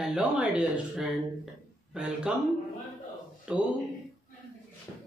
Hello, my dear student. Welcome to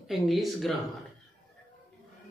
English Grammar.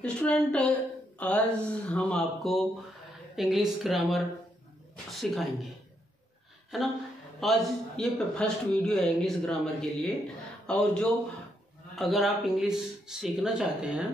Student आज हम आपको इंग्लिश ग्रामर सिखाएँगे है ना आज ये फ़र्स्ट वीडियो है इंग्लिश ग्रामर के लिए और जो अगर आप इंग्लिश सीखना चाहते हैं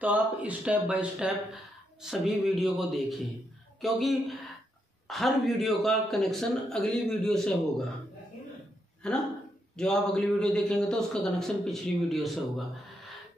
तो आप स्टेप बाय स्टेप सभी वीडियो को देखें क्योंकि हर वीडियो का कनेक्शन अगली वीडियो से होगा, है ना? जो आप अगली वीडियो देखेंगे तो उसका कनेक्शन पिछली वीडियो से होगा।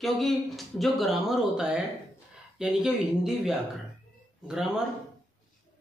क्योंकि जो ग्रामर होता है, यानी कि हिंदी व्याकरण, ग्रामर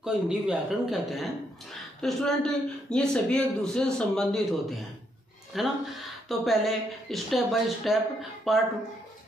को हिंदी व्याकरण कहते हैं तो स्टूडेंट, ये सभी एक दूसरे से संबंधित होते हैं, है ना? तो पहले step by step part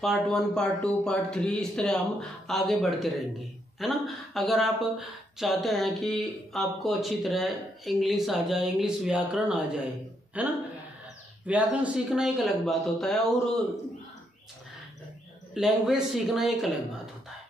part one part two part three इस तरह हम आगे बढ़ते रहेंगे, है ना? अगर आप चाहते हैं कि आपको अच्छी तरह इंग्लिश आ जाए इंग्लिश व्याकरण आ जाए, है ना? व्याकरण सीखना एक अलग बात होता है और लैंग्वेज सीखना एक अलग बात होता है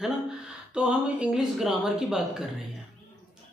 है ना? तो हम इंग्लिश ग्रामर की बात कर रहे हैं,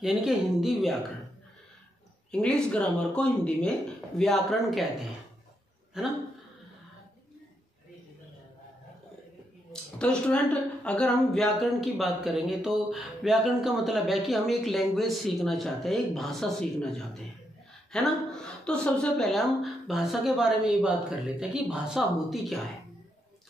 यानी कि हिंदी व्याकरण। इंग्लिश ग्रामर को हिंदी में व्याकरण कहते हैं, है ना? तो स्टूडेंट अगर हम व्याकरण की बात करेंगे तो व्याकरण का मतलब है कि हम एक लैंग्वेज सीखना चाहते हैं, एक भाषा सीखना चाहते हैं, है ना? तो सबसे पहले हम भाषा के बारे में ये बात कर लेते हैं कि भाषा होती क्या है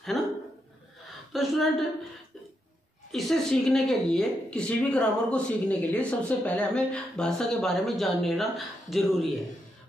है ना? तो स्टूडेंट इसे सीखने के लिए, किसी भी ग्रामर को सीखने के लिए सबसे पहले हमें भाषा के बारे में जान लेना ज़रूरी है।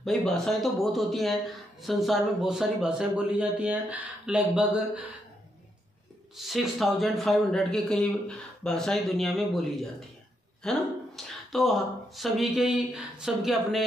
भाई, भाषाएँ तो बहुत होती हैं, संसार में बहुत सारी भाषाएँ बोली जाती हैं, लगभग सिक्स थाउज़ेंड फाइव हंड्रेड के करीब भाषाएँ दुनिया में बोली जाती हैं, है ना? तो सभी के ही, सबके अपने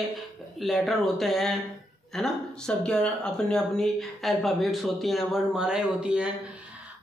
लेटर होते हैं, है ना? सबके अपने अपनी अल्फ़ाबेट्स होती हैं, वर्णमालाएँ होती हैं।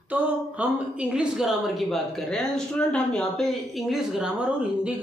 तो हम इंग्लिश ग्रामर की बात कर रहे हैं। स्टूडेंट हम यहाँ पे इंग्लिश ग्रामर और हिंदी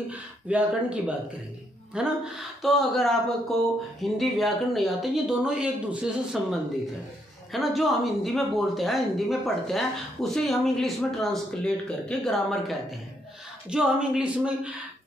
व्याकरण की बात करेंगे, है ना? तो अगर आपको हिंदी व्याकरण नहीं आते, ये दोनों एक दूसरे से संबंधित है। है ना? जो हम हिंदी में बोलते हैं, हिंदी में पढ़ते हैं, उसे हम इंग्लिश में ट्रांसलेट करके ग्रामर कहते हैं। जो हम इंग्लिश में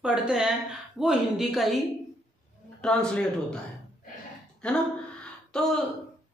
पढ़ते हैं, वो हिंदी का ही ट्रांसलेट होता है। है ना? तो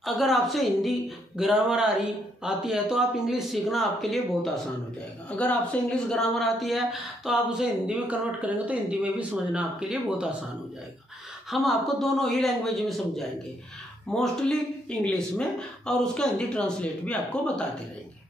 अगर आपसे हिंदी ग्रामर आ रही, आती है तो आप इंग्लिश सीखना आपके लिए बहुत आसान हो जाएगा। अगर आपसे इंग्लिश ग्रामर आती है तो आप उसे हिंदी में कन्वर्ट करेंगे तो हिंदी में भी समझना आपके लिए बहुत आसान हो जाएगा। हम आपको दोनों ही लैंग्वेज में समझाएँगे। मोस्टली इंग्लिश में और उसका हिंदी ट्रांसलेट भी आपको बताते रहेंगे।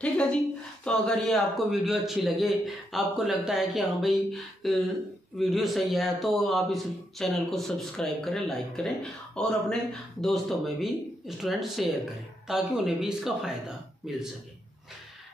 ठीक है जी? तो अगर ये आपको वीडियो अच्छी लगे, आपको लगता है कि हाँ भाई वीडियो सही है तो आप इस चैनल को सब्सक्राइब करें, लाइक करें और अपने दोस्तों में भी स्टूडेंट शेयर करें, ताकि उन्हें भी इसका फ़ायदा मिल सके।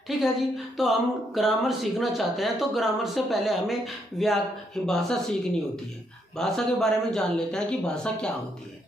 ठीक है जी? तो हम ग्रामर सीखना चाहते हैं तो ग्रामर से पहले हमें व्या, भाषा सीखनी होती है। भाषा के बारे में जान लेते हैं कि भाषा क्या होती है।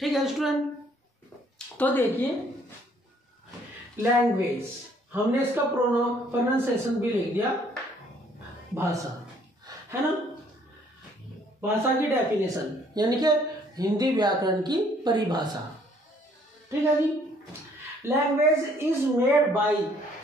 ठीक है स्टूडेंट तो देखिए लैंग्वेज हमने इसका प्रोनाउंसिएशन भी लिख दिया भाषा है ना? भाषा की डेफिनेशन यानी कि हिंदी व्याकरण की परिभाषा। ठीक है जी? Language is made by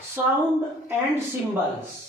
sound and symbols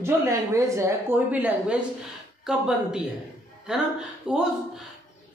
जो लैंग्वेज है, कोई भी लैंग्वेज कब बनती है है ना? वो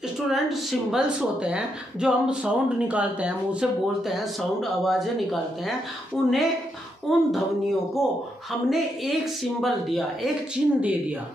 स्टूडेंट सिंबल्स होते हैं जो हम साउंड निकालते हैं, मुँह से बोलते हैं, साउंड आवाज़ें निकालते हैं। उन्हें, उन ध्वनियों को हमने एक सिंबल दिया, एक चिन्ह दे दिया,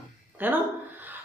है ना?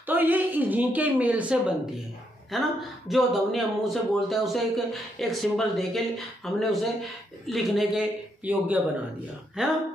तो ये इन्हीं के मेल से बनती है है ना? जो ध्वनि हम मुँह से बोलते हैं, उसे एक एक सिंबल दे के हमने उसे लिखने के योग्य बना दिया, है ना?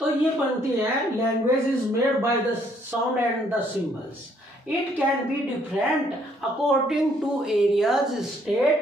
तो ये बनती है language is made by the sound and the symbols it can be different according to areas, state,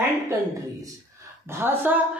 and countries. भाषा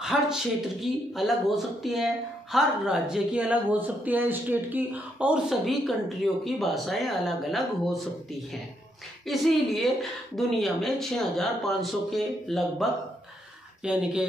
हर क्षेत्र की अलग हो सकती है, हर राज्य की अलग हो सकती है स्टेट की और सभी कंट्रियों की भाषाएँ अलग अलग हो सकती हैं। इसीलिए दुनिया में 6500 के लगभग यानी कि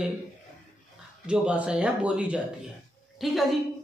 जो भाषाएँ हैं, बोली जाती है। ठीक है जी?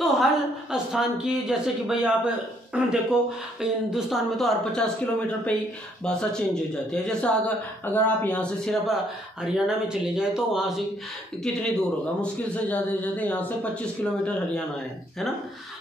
तो हर स्थान की, जैसे कि भाई आप देखो, हिंदुस्तान में तो हर पचास किलोमीटर पे ही भाषा चेंज हो जाती है। जैसे अगर अगर आप यहाँ से सिर्फ़ हरियाणा में चले जाएँ तो वहाँ से कितनी दूर होगा? मुश्किल से ज़्यादा ज़्यादा यहाँ से पच्चीस किलोमीटर हरियाणा है है ना?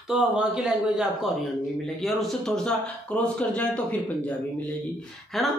तो वहाँ की लैंग्वेज आपको हरियाणवी मिलेगी और उससे थोड़ा सा क्रॉस कर जाए तो फिर पंजाबी मिलेगी, है ना?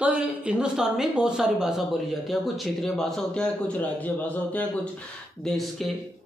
तो हिंदुस्तान में बहुत सारी भाषा बोली जाती है। कुछ क्षेत्रीय भाषा होती है, कुछ राज्य भाषा होती है, कुछ देश के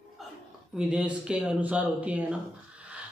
विदेश के अनुसार होती है ना?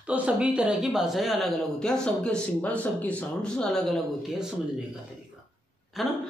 तो सभी तरह की भाषाएँ अलग अलग होती है। सबके सिंबल सबकी साउंड्स अलग अलग होती है समझने का तरीका है ना?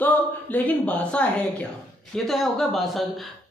तो लेकिन भाषा है क्या? ये तो है होगा भाषा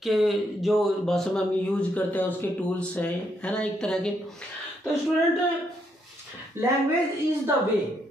के जो भाषा में हम यूज़ करते हैं उसके टूल्स हैं है ना एक तरह के। तो student language is the way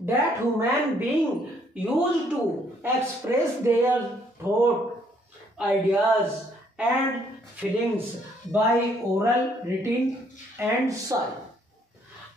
that human being used to express their thought, ideas and feelings by oral written and sign.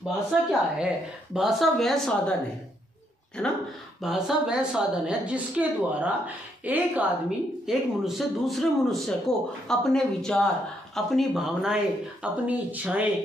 भाषा क्या है? भाषा वह साधन है है ना? भाषा वह साधन है जिसके द्वारा एक आदमी, एक मनुष्य दूसरे मनुष्य को अपने विचार, अपनी भावनाएँ, अपनी इच्छाएँ,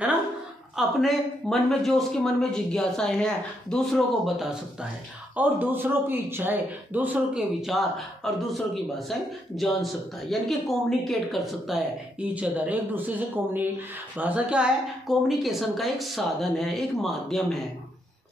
है ना? अपने मन में, जो उसके मन में जिज्ञासाएँ हैं, दूसरों को बता सकता है। और दूसरों की इच्छाएँ, दूसरों के विचार और दूसरों की भाषाएँ जान सकता है। यानी कि कम्युनिकेट कर सकता है ईच अदर एक दूसरे से कम्युनि भाषा क्या है? कम्युनिकेशन का एक साधन है, एक माध्यम है।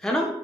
है ना?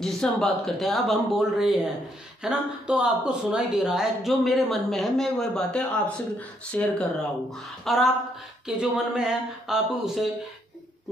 जिससे हम बात करते हैं। अब हम बोल रहे हैं, है ना? तो आपको सुनाई दे रहा है, जो मेरे मन में है, मैं वह बातें आपसे शेयर कर रहा हूँ। और आप के जो मन में है, आप उसे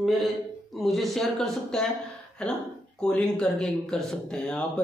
मेरे, मुझे शेयर कर सकते हैं, है ना? कॉलिंग करके कर सकते हैं आप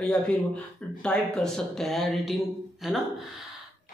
या फिर टाइप कर सकते हैं रिटिन है ना?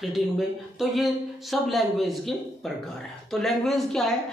रिटिन में। तो ये सब लैंग्वेज के प्रकार है। तो लैंग्वेज क्या है?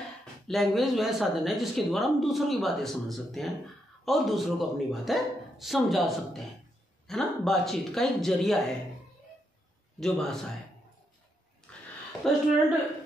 लैंग्वेज वह साधन है जिसके द्वारा हम दूसरों की बातें समझ सकते हैं और दूसरों को अपनी बातें समझा सकते हैं, है ना? बातचीत का एक ज़रिया है, जो भाषा है। तो स्टूडेंट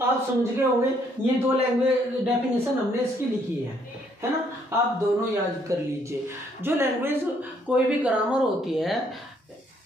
आप समझ गए होंगे, ये दो लैंग्वेज डेफिनेशन हमने इसकी लिखी है है ना? आप दोनों याद कर लीजिए। जो लैंग्वेज कोई भी ग्रामर होती है,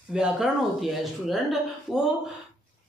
व्याकरण होती है स्टूडेंट वो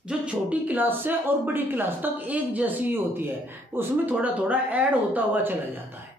जो छोटी क्लास से और बड़ी क्लास तक एक जैसी ही होती है, उसमें थोड़ा थोड़ा ऐड होता हुआ चला जाता है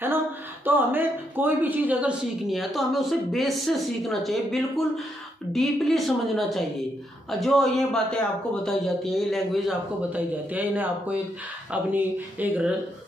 है ना? तो हमें कोई भी चीज़ अगर सीखनी है तो हमें उसे बेस से सीखना चाहिए, बिल्कुल डीपली समझना चाहिए। जो ये बातें आपको बताई जाती है, ये लैंग्वेज आपको बताई जाती है, इन्हें आपको एक अपनी एक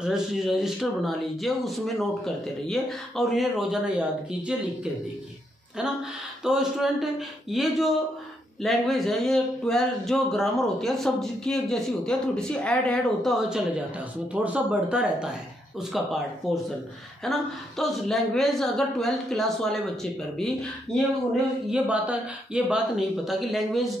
रजिस्टर बना लीजिए, उसमें नोट करते रहिए और इन्हें रोज़ाना याद कीजिए, लिख कर देखिए, है ना? तो स्टूडेंट ये जो लैंग्वेज है, ये ट्वेल्व जो ग्रामर होती है, सब की एक जैसी होती है, थोड़ी सी ऐड ऐड होता हुआ चला जाता है, उसमें थोड़ा सा बढ़ता रहता है। उसका पार्ट पोर्शन है ना? तो लैंग्वेज अगर ट्वेल्थ क्लास वाले बच्चे पर भी ये उन्हें, ये बात ये बात नहीं पता कि लैंग्वेज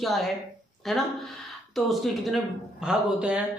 क्या है है ना? तो उसके कितने भाग होते हैं?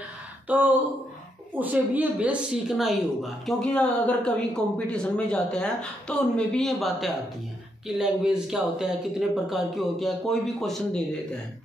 तो उसे भी ये बेस सीखना ही होगा, क्योंकि अगर कभी कंपटीशन में जाते हैं तो उनमें भी ये बातें आती हैं कि लैंग्वेज क्या होता है, कितने प्रकार की होती है, कोई भी क्वेश्चन दे देते हैं।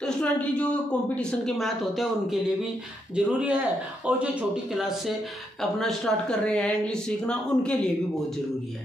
तो स्टूडेंट की जो कंपटीशन के मैथ होते हैं, उनके लिए भी ज़रूरी है। और जो छोटी क्लास से अपना स्टार्ट कर रहे हैं इंग्लिश सीखना, उनके लिए भी बहुत ज़रूरी है।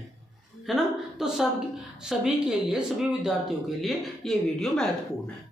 है ना? तो सब, सभी के लिए, सभी विद्यार्थियों के लिए ये वीडियो महत्वपूर्ण है।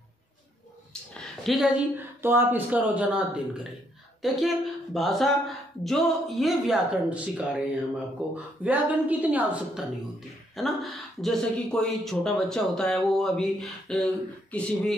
ठीक है जी? तो आप इसका रोज़ाना अध्ययन करें। देखिए, भाषा जो ये व्याकरण सिखा रहे हैं हम आपको, व्याकरण की इतनी आवश्यकता नहीं होती। है ना? जैसे कि कोई छोटा बच्चा होता है, वो अभी किसी भी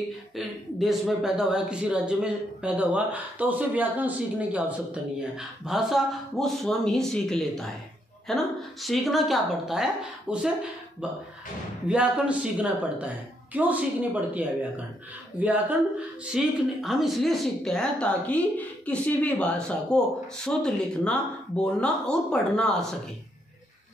देश में पैदा हुआ है किसी राज्य में पैदा हुआ तो उसे व्याकरण सीखने की आवश्यकता नहीं है। भाषा वो स्वयं ही सीख लेता है है ना? सीखना क्या पड़ता है? उसे व्याकरण सीखना पड़ता है। क्यों सीखनी पड़ती है व्याकरण? व्याकरण सीखने, हम इसलिए सीखते हैं ताकि किसी भी भाषा को शुद्ध लिखना, बोलना और पढ़ना आ सके,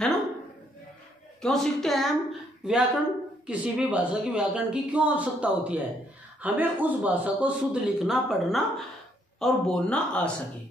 है ना? क्यों सीखते हैं हम? व्याकरण, किसी भी भाषा की व्याकरण की क्यों आवश्यकता होती है? हमें उस भाषा को शुद्ध लिखना, पढ़ना और बोलना आ सके।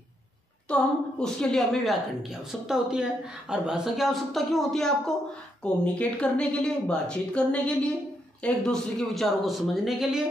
तो हम उसके लिए हमें व्याकरण की आवश्यकता होती है। और भाषा की आवश्यकता क्यों होती है आपको? कम्युनिकेट करने के लिए, बातचीत करने के लिए, एक दूसरे के विचारों को समझने के लिए,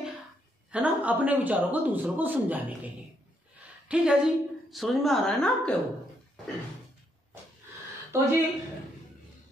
है ना? अपने विचारों को दूसरों को समझाने के लिए। ठीक है जी? समझ में आ रहा है ना आपके वो? तो जी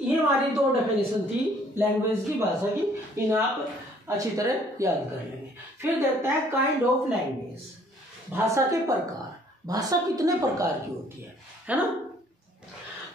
ये हमारी दो डेफिनेशन थी लैंग्वेज की, भाषा की इन्हें आप अच्छी तरह याद कर लेंगे। फिर देखते हैं काइंड ऑफ़ लैंग्वेज भाषा के प्रकार। भाषा कितने प्रकार की होती है है ना?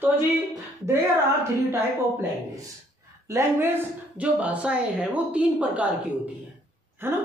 तो जी there are three type of language language जो भाषाएँ हैं, वो तीन प्रकार की होती है है ना?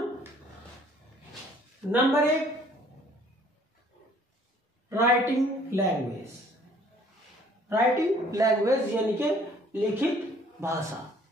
नंबर एक राइटिंग लैंग्वेज राइटिंग लैंग्वेज यानी कि लिखित भाषा,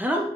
है ना?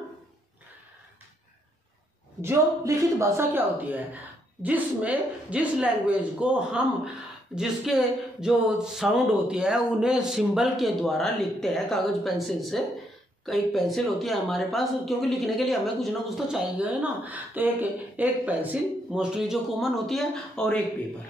जो लिखित भाषा क्या होती है? जिसमें, जिस लैंग्वेज को हम, जिसके जो साउंड होती है, उन्हें सिंबल के द्वारा लिखते हैं, कागज़ पेंसिल से। कई पेंसिल होती है हमारे पास, क्योंकि लिखने के लिए हमें कुछ ना कुछ तो चाहिए ना? तो एक एक पेंसिल मोस्टली जो कॉमन होती है, और एक पेपर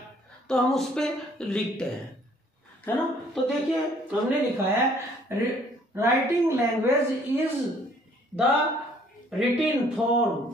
तो हम उस पर लिखते हैं, है ना? तो देखिए, हमने लिखा है writing language is the written form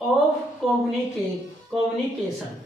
of कम्युनिके communication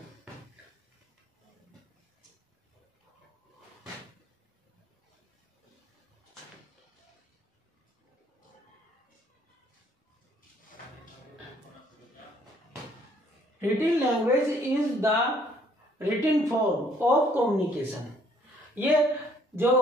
written language is the written form of communication ये जो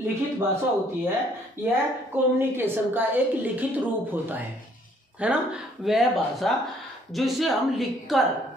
लिखित भाषा होती है, यह कम्युनिकेशन का एक लिखित रूप होता है। है ना? वह भाषा जिसे हम लिखकर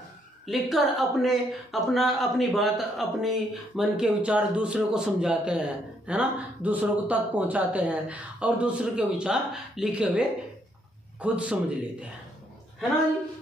लिखकर अपने, अपना, अपनी बात, अपनी मन के विचार दूसरे को समझाते हैं, है ना? दूसरों को तक पहुंचाते हैं और दूसरे के विचार लिखे हुए खुद समझ लेते हैं। है ना जी?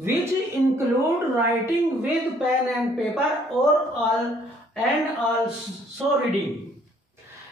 Which include writing with pen and paper और all and also रीडिंग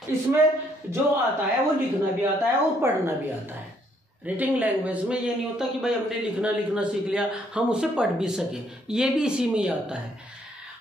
इसमें जो आता है, वो लिखना भी आता है और पढ़ना भी आता है। रिटिंग लैंग्वेज में ये नहीं होता कि भाई हमने लिखना लिखना सीख लिया, हम उसे पढ़ भी सके। ये भी इसी में ही आता है।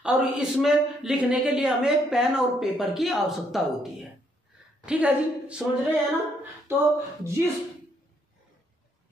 और इसमें लिखने के लिए हमें पेन और पेपर की आवश्यकता होती है। ठीक है जी? समझ रहे हैं ना? तो जिस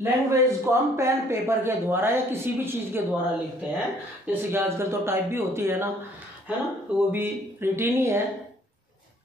लैंग्वेज को हम पेन पेपर के द्वारा या किसी भी चीज़ के द्वारा लिखते हैं, जैसे कि आजकल तो टाइप भी होती है ना। है ना? तो वो भी रिटिन ही है।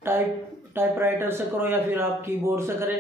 टाइप टाइपराइटर से करो या फिर आप कीबोर्ड से करें,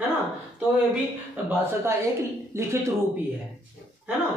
है ना? तो ये भी भाषा का एक लिखित रूप ही है है ना?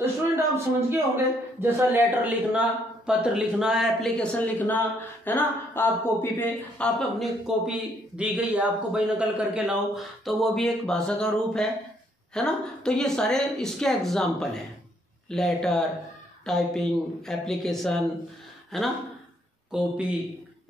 तो स्टूडेंट आप समझ गए होंगे, जैसा लेटर लिखना, पत्र लिखना एप्लीकेशन लिखना, है ना? आप कॉपी पे, आप अपनी कॉपी दी गई है आपको भाई नकल करके लाओ तो वो भी एक भाषा का रूप है है ना? तो ये सारे इसके एग्ज़ाम्पल हैं। लेटर टाइपिंग एप्लीकेशन है ना? कॉपी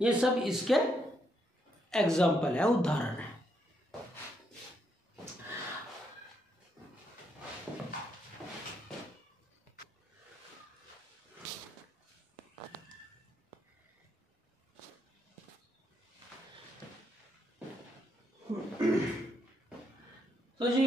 ये सब इसके एग्ज़ाम्पल है, उदाहरण है। तो जी,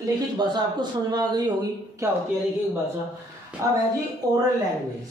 लिखित भाषा आपको समझ में आ गई होगी, क्या होती है लिखित भाषा? अब है जी ओरल लैंग्वेज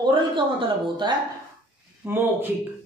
ओरल का मतलब होता है मौखिक.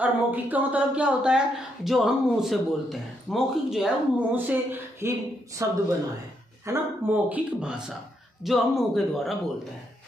और मौखिक का मतलब क्या होता है? जो हम मुँह से बोलते हैं. मौखिक जो है, वो मुँह से ही शब्द बना है. है ना? मौखिक भाषा, जो हम मुँह के द्वारा बोलते हैं.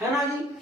है ना जी?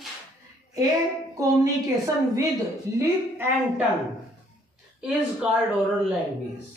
A communication with lip and tongue is called oral language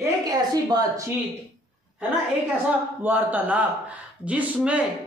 एक ऐसी बातचीत, है ना? एक ऐसा वार्तालाप जिसमें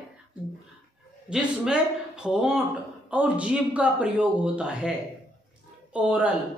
जिसमें होंठ और जीभ का प्रयोग होता है। ओरल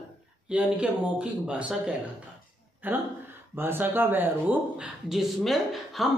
यानी कि मौखिक भाषा कहलाता, है ना? भाषा का वह रूप जिसमें हम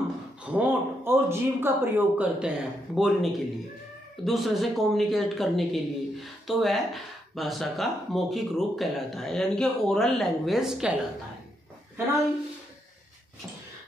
होंठ और जीभ का प्रयोग करते हैं बोलने के लिए, दूसरे से कम्युनिकेट करने के लिए। तो वह भाषा का मौखिक रूप कहलाता है, यानी कि ओरल लैंग्वेज कहलाता है। है ना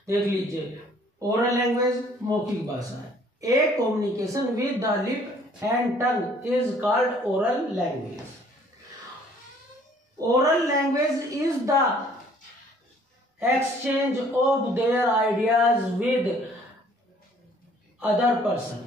देख लीजिए ओरल लैंग्वेज मौखिक भाषा है। A communication with the lip and tongue is called oral language oral language is the exchange of their ideas with other person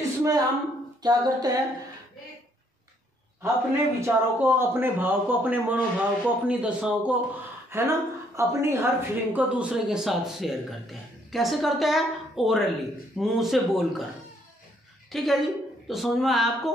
इसमें हम क्या करते हैं? अपने विचारों को, अपने भाव को, अपने मनोभाव को, अपनी दशाओं को, है ना? अपनी हर फीलिंग को दूसरे के साथ शेयर करते हैं। कैसे करते हैं? ओरली मुँह से बोलकर। ठीक है जी? तो समझ में आया आपको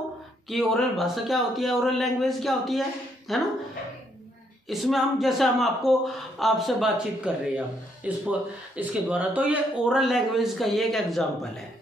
कि ओरल भाषा क्या होती है? ओरल लैंग्वेज क्या होती है? है ना? इसमें हम, जैसे हम आपको, आपसे बातचीत कर रहे हैं इस इसको द्वारा। तो ये ओरल लैंग्वेज का ये एक एग्ज़ाम्पल है।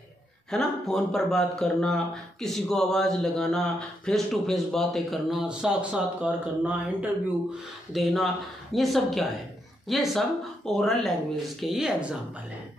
है ना? फ़ोन पर बात करना, किसी को आवाज़ लगाना फेस टू फेस बातें करना साक्षात्कार करना इंटरव्यू देना, ये सब क्या है? ये सब ओरल लैंग्वेज के ही एग्ज़ाम्पल हैं।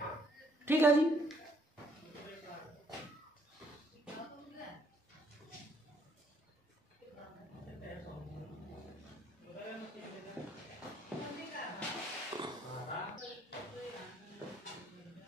ठीक है जी?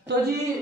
तो जी,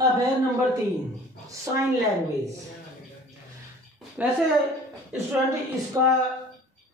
अब है नंबर तीन साइन लैंग्वेज वैसे स्टूडेंट इसका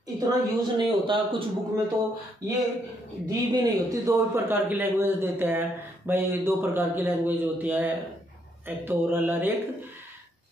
इतना यूज़ नहीं होता, कुछ बुक में तो ये दी भी नहीं होती, दो प्रकार की लैंग्वेज देते हैं। भाई दो प्रकार की लैंग्वेज होती है, एक तो ओरल और एक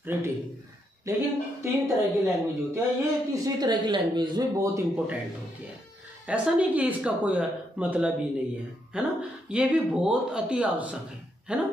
रिटिन लेकिन तीन तरह की लैंग्वेज होती है, ये तीसरी तरह की लैंग्वेज भी बहुत इंपॉर्टेंट होती है। ऐसा नहीं कि इसका कोई मतलब ही नहीं है है ना? ये भी बहुत अति आवश्यक है है ना?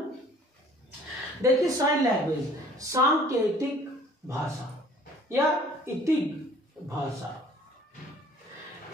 देखिए साइन लैंग्वेज सांकेतिक भाषा या इतिक भाषा।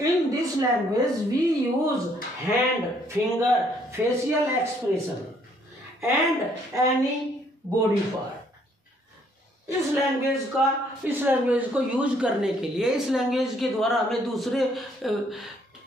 In this language we use hand finger facial expression and any body part इस लैंग्वेज का, इस लैंग्वेज को यूज़ करने के लिए, इस लैंग्वेज के द्वारा हमें दूसरे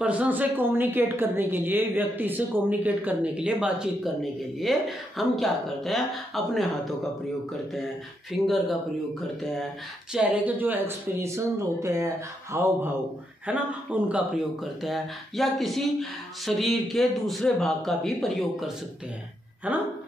पर्सन से कम्युनिकेट करने के लिए, व्यक्ति से कम्युनिकेट करने के लिए, बातचीत करने के लिए हम क्या करते हैं? अपने हाथों का प्रयोग करते हैं फिंगर का प्रयोग करते हैं, चेहरे के जो एक्सप्रेशन होते हैं हाव भाव है ना? उनका प्रयोग करते हैं या किसी शरीर के दूसरे भाग का भी प्रयोग कर सकते हैं, है ना?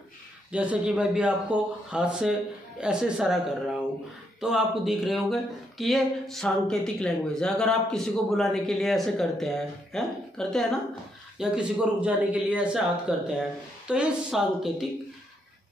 जैसे कि मैं भी आपको हाथ से ऐसे सारा कर रहा हूँ तो आपको दिख रहे होंगे कि ये सांकेतिक लैंग्वेज है। अगर आप किसी को बुलाने के लिए ऐसे करते हैं हैं? करते हैं ना? या किसी को रुक जाने के लिए ऐसे हाथ करते हैं तो ये सांकेतिक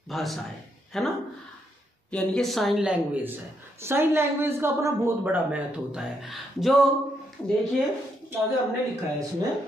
भाषा है है ना? यानी कि साइन लैंग्वेज है। साइन लैंग्वेज का अपना बहुत बड़ा महत्व होता है। जो देखिए, आगे हमने लिखा है इसमें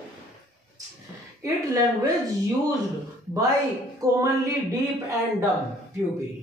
it language use by commonly deaf and dumb people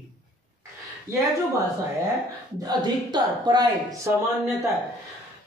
यह जो भाषा है, अधिकतर, प्राय, सामान्यतः,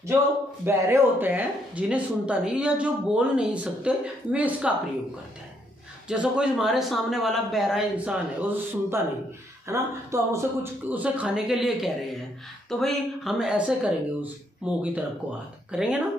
जो बहरे होते हैं, जिन्हें सुनता नहीं या जो बोल नहीं सकते, वे इसका प्रयोग करते हैं। जैसे कोई हमारे सामने वाला बहरा इंसान है, उसे सुनता नहीं, है ना? तो हम उसे कुछ, उसे खाने के लिए कह रहे हैं। तो भाई, हम ऐसे करेंगे उस मुँह की तरफ़ को हाथ। करेंगे ना?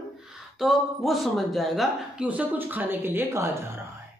तो वो समझ जाएगा कि उसे कुछ खाने के लिए कहा जा रहा है।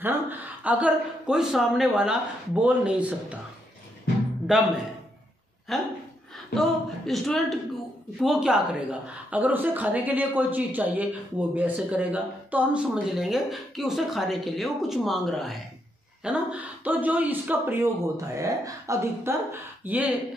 हाँ? अगर कोई सामने वाला बोल नहीं सकता डम है, हैं? तो स्टूडेंट वो क्या करेगा? अगर उसे खाने के लिए कोई चीज़ चाहिए, वो भी ऐसे करेगा। तो हम समझ लेंगे कि उसे खाने के लिए वो कुछ मांग रहा है है ना? तो जो इसका प्रयोग होता है, अधिकतर ये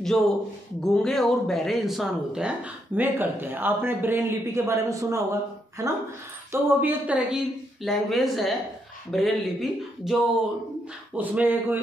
जो गूँगे और बहरे इंसान होते हैं, वे करते हैं। आपने ब्रेन लिपि के बारे में सुना होगा, है ना? तो वो भी एक तरह की लैंग्वेज है, ब्रेन लिपि, जो उसमें कोई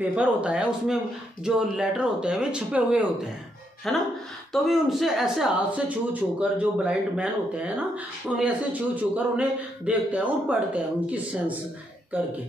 पेपर होता है, उसमें जो लेटर होते हैं, वे छपे हुए होते हैं, है ना? तो भी उनसे ऐसे हाथ से छू छू कर जो ब्लाइंड मैन होते हैं ना, उन्हें ऐसे छू छू कर उन्हें देखते हैं और पढ़ते हैं उनकी सेंस करके,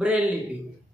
ब्रेन लिपि,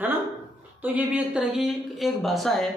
है ना? तो ये भी एक तरह की एक भाषा है।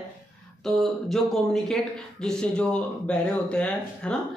तो जो कम्युनिकेट जिससे जो बहरे होते हैं, है ना?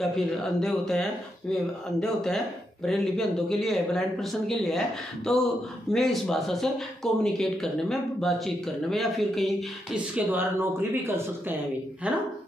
या फिर अंधे होते हैं, वे अंधे होते हैं ब्रेन लिपि अंधों के लिए है ब्लाइंड पर्सन के लिए है तो मैं इस भाषा से कम्युनिकेट करने में, बातचीत करने में या फिर कहीं इसके द्वारा नौकरी भी कर सकते हैं अभी, है ना?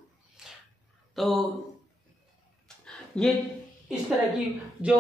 तो ये इस तरह की जो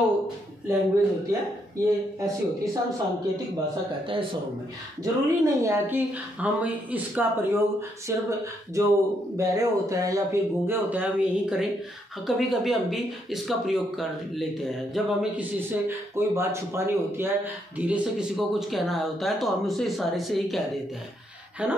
लैंग्वेज होती है ये ऐसी होती है हम सांकेतिक भाषा कहते हैं स्वरों में। ज़रूरी नहीं है कि हम इसका प्रयोग सिर्फ़ जो बहरे होते हैं या फिर गूँगे होते हैं हम यही करें। हाँ, कभी कभी हम भी इसका प्रयोग कर लेते हैं। जब हमें किसी से कोई बात छुपानी होती है धीरे से किसी को कुछ कहना होता है तो हम उसे इशारे से ही कह देते हैं। है ना?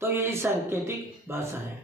तो यही सांकेतिक भाषा है।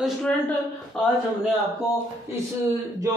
तो स्टूडेंट, आज हमने आपको इस जो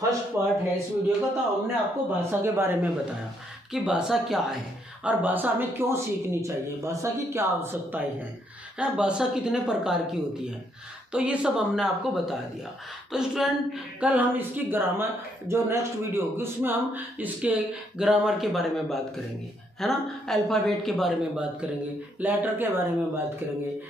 फ़र्स्ट पार्ट है इस वीडियो का तो हमने आपको भाषा के बारे में बताया कि भाषा क्या है और भाषा हमें क्यों सीखनी चाहिए, भाषा की क्या आवश्यकताएँ हैं, है, भाषा कितने प्रकार की होती है। तो ये सब हमने आपको बता दिया। तो स्टूडेंट, कल हम इसकी ग्रामर, जो नेक्स्ट वीडियो होगी, उसमें हम इसके ग्रामर के बारे में बात करेंगे। है ना? अल्फ़ाबेट के बारे में बात करेंगे लेटर के बारे में बात करेंगे,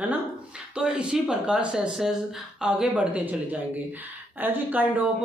है ना? तो इसी प्रकार से एस आगे बढ़ते चले जाएँगे। As a kind of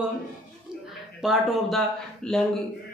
part of the language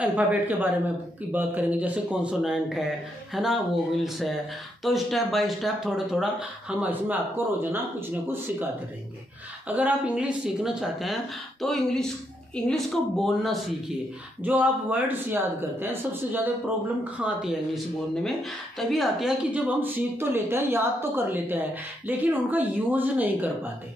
alphabet के बारे में की बात करेंगे, जैसे कॉन्सोनेंट है है ना? वोविल्स है। तो स्टेप बाय स्टेप थोड़ा थोड़ा हम इसमें आपको रोज़ाना कुछ ना कुछ सिखाते रहेंगे। अगर आप इंग्लिश सीखना चाहते हैं तो इंग्लिश इंग्लिश को बोलना सीखिए। जो आप वर्ड्स याद करते हैं, सबसे ज़्यादा प्रॉब्लम कहाँ आती है इंग्लिश बोलने में। तभी आती है कि जब हम सीख तो लेते हैं, याद तो कर लेते हैं, लेकिन उनका यूज़ नहीं कर पाते।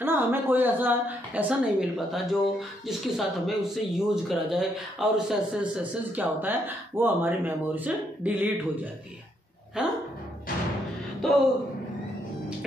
है ना? हमें कोई ऐसा ऐसा नहीं मिल पाता जो, जिसके साथ हमें उससे यूज़ करा जाए, और उससे एसेस एसेस क्या होता है, वो हमारी मेमोरी से डिलीट हो जाती है। है ना? तो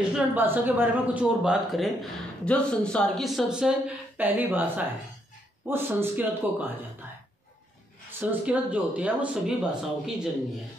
स्टूडेंट भाषा के बारे में कुछ और बात करें, जो संसार की सबसे पहली भाषा है। वो संस्कृत को कहा जाता है। संस्कृत जो होती है, वो सभी भाषाओं की जननी है।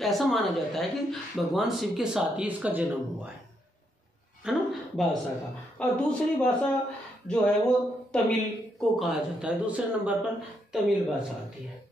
ऐसा माना जाता है कि भगवान शिव के साथ ही इसका जन्म हुआ है। है ना? भाषा का। और दूसरी भाषा जो है, वो तमिल को कहा जाता है। दूसरे नंबर पर तमिल भाषा आती है।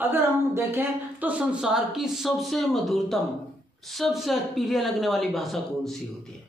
अगर हम देखें तो संसार की सबसे मधुरतम, सबसे प्रिय लगने वाली भाषा कौन सी होती है?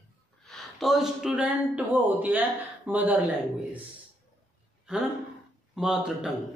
तो स्टूडेंट वो होती है मदर लैंग्वेज है ना? मातृ टंग।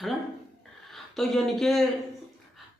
है ना? तो यानी कि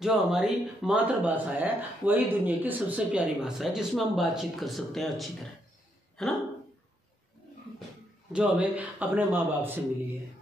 जो हमारी मातृभाषा है, वही दुनिया की सबसे प्यारी भाषा है, जिसमें हम बातचीत कर सकते हैं अच्छी तरह। है ना? जो हमें अपने माँ बाप से मिली है।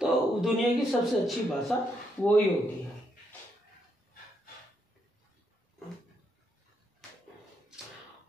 तो दुनिया की सबसे अच्छी भाषा वो ही होती है।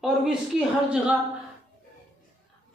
और विश्व की हर जगह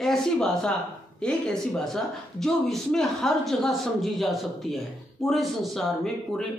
ऐसी भाषा, एक ऐसी भाषा जो विश्व में हर जगह समझी जा सकती है। पूरे संसार में, पूरे,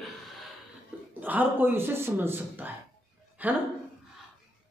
हर कोई उसे समझ सकता है। है ना?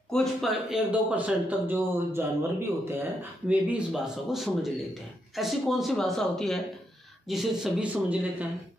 कुछ पर, एक दो परसेंट तक जो जानवर भी होते हैं, वे भी इस भाषा को समझ लेते हैं। ऐसी कौन सी भाषा होती है जिसे सभी समझ लेते हैं?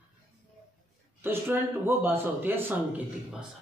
तो स्टूडेंट, वो भाषा होती है सांकेतिक भाषा।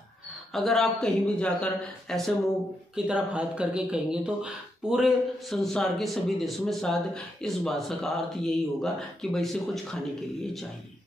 अगर आप कहीं भी जाकर ऐसे मुँह की तरफ़ हाथ करके कहेंगे तो पूरे संसार के सभी देशों में शायद इस भाषा का अर्थ यही होगा कि भाई से कुछ खाने के लिए चाहिए।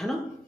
है ना?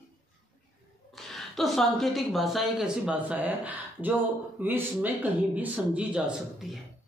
तो सांकेतिक भाषा एक ऐसी भाषा है जो विश्व में कहीं भी समझी जा सकती है।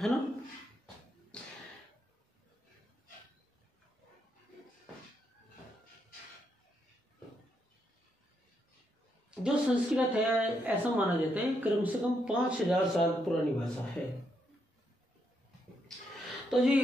है ना? जो संस्कृत है, ऐसा माना जाता है, कम से कम पाँच हज़ार साल पुरानी भाषा है। तो जी,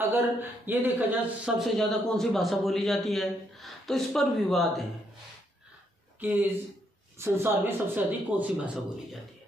अगर ये देखा जाए, सबसे ज़्यादा कौन सी भाषा बोली जाती है? तो इस पर विवाद है कि संसार में सबसे अधिक कौन सी भाषा बोली जाती है।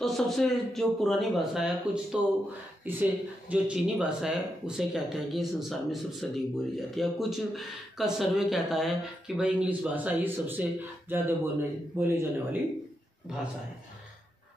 तो सबसे जो पुरानी भाषा है, कुछ तो इसे जो चीनी भाषा है, उसे कहते हैं कि संसार में सबसे अधिक बोली जाती है। कुछ का सर्वे कहता है कि भाई इंग्लिश भाषा ही सबसे ज़्यादा बोलने, बोली जाने वाली भाषा है।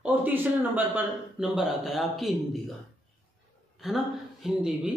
और तीसरे नंबर पर नंबर आता है आपकी हिंदी का, है ना? हिंदी भी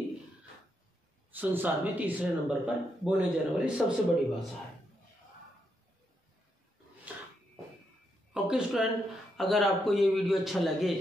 संसार में तीसरे नंबर पर बोले जाने वाली सबसे बड़ी भाषा है। ओके, स्टूडेंट अगर आपको ये वीडियो अच्छा लगे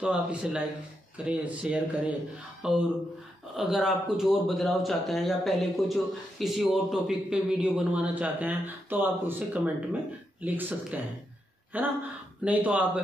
तो आप इसे लाइक करें शेयर करें। और अगर आप कुछ और बदलाव चाहते हैं या पहले कुछ किसी और टॉपिक पे वीडियो बनवाना चाहते हैं तो आप उसे कमेंट में लिख सकते हैं। है ना? नहीं तो आप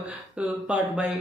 part by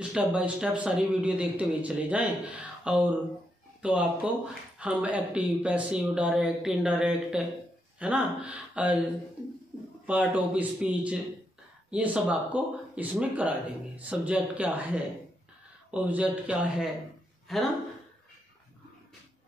step by step सारी वीडियो देखते हुए चले जाएँ। और तो आपको हम एक्टिव पैसिव डायरेक्ट इनडायरेक्ट है ना? पार्ट ऑफ़ स्पीच ये सब आपको इसमें करा देंगे। सब्जेक्ट क्या है? ऑब्जेक्ट क्या है? है ना?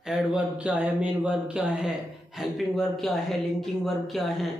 एडवर्ब क्या है? मेन वर्ब क्या है? हेल्पिंग वर्ब क्या है? लिंकिंग वर्ब क्या है?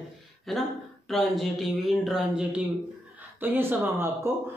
है ना? ट्रांजिटिव इन ट्रांजिटिव तो ये सब हम आपको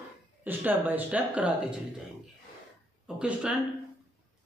स्टेप बाय स्टेप कराते चले जाएँगे। ओके स्टूडेंट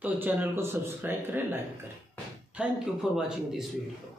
तो चैनल को सब्सक्राइब करें लाइक करें। Thank you for watching this video